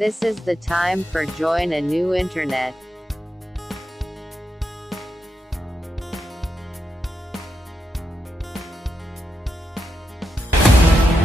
This is the time for join a new internet.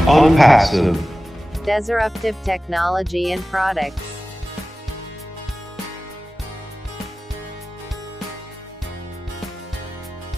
ONPASSIVE. Disruptive technology and products.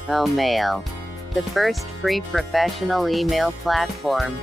OMail. The first free professional email platform.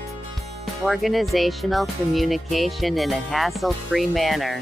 Organizational communication in a hassle-free manner.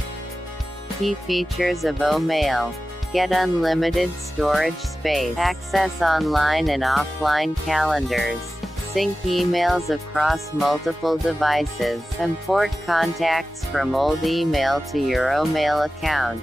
Key features of OMail. Get unlimited storage space. Access online and offline calendars. Sync emails across multiple devices. Import contacts from old email to your OMail account.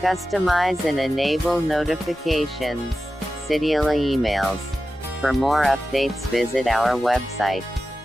Customize and enable notifications. Cydiala emails. For more updates visit our website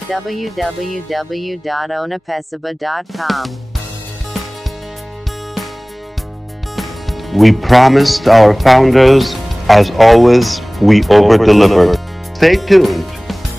www.onpassive.com. We promised our founders, as always, we over-delivered. Stay tuned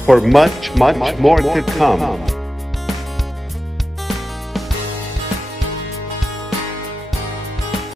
for much, much, more to come.